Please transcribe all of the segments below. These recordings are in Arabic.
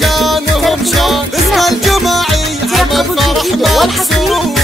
شانهم شان اسم الجماعي عمل فرح مع سرورا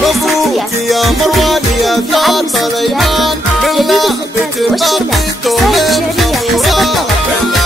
مبروك يا مروان يا ثار سليمان. بالله بتمرد من خبورا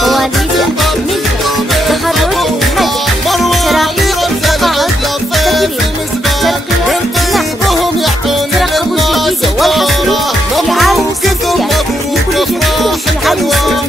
مواليد ملك تخرج مدح تراحيب تقاعد تكريم ترقية ترقبوا للناس الجديد والحصري في عالم مبروك لكل جديد في عالم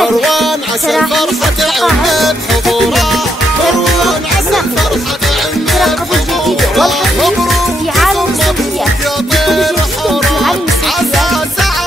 مروان عسى الفرحة عند حضورها مروان عسى نعم. الفرحة عند الجديد والحصري في عالم السلبيات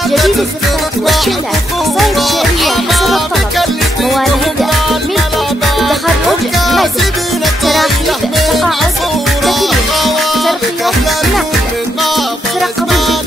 لكل جديد في عالم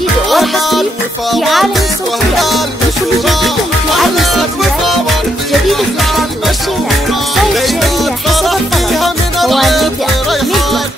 ترقبوا الجديد والحصري في عالم الصوتيات لكل جديد في عالم الصوتيات جديد الزفات والشيلان صيد شهرية حسب الطلب مواليد ملك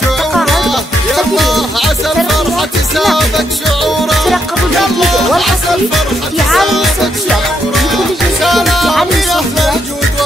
تخرج الله عسى الفرحة سابك شعوره ترقبوا الجديد والحصري في عالم الصوتيات لكل جديد في عالم الصوتيات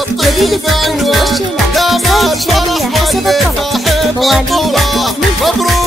جديد الفن والشيلان صيد شهرية حسب الطلب مواليد مبروك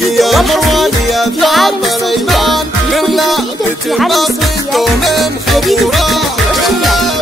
مبروك يا مروان يا الصوتيات الايمان من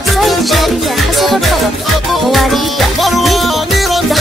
صيد شهرية حسب الطلب مواليد مرواني رمز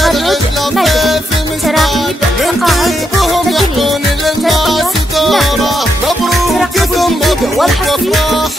مدح في تراحيب من طيبهم تكريم للناس دورة مبروك ثم مبروك افراح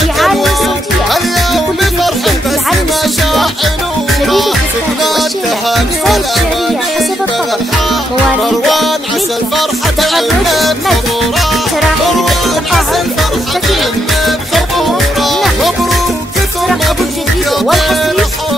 تراحيب مروان عسى تقاعد الفرحة تكريم عند حضورا مبروك ثم مبروك الجديد يا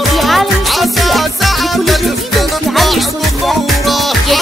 في عالم عسى سعادة في عالم جديد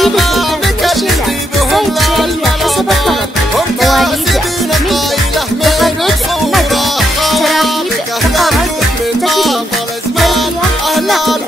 أمامك الفن والشيلان بهم صيد شهرية حسب الطلب هم كاسبين الطايلة من تخرج عصورة مدح تراحيب تقاعد تكريم ترقية أهل نقل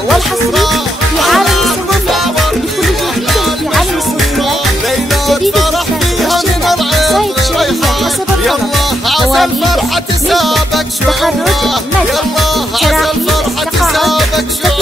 الوفا عسى الفرحة ملك سابك الله عسى تراحيب الفرحة تقاعد سابك شعورة